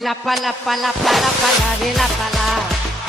লাপা লাপা লাপা লাপা রে লাপা লা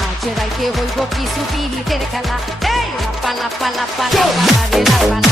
আজ রাইতে হইব কিছু পিড়িতের খেলা এই লাপা লাপা লাপা লাপা রে লাপা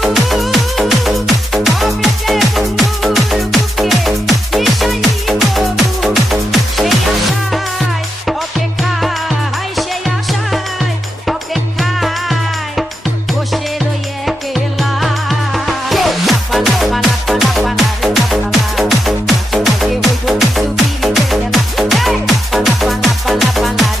la palabra.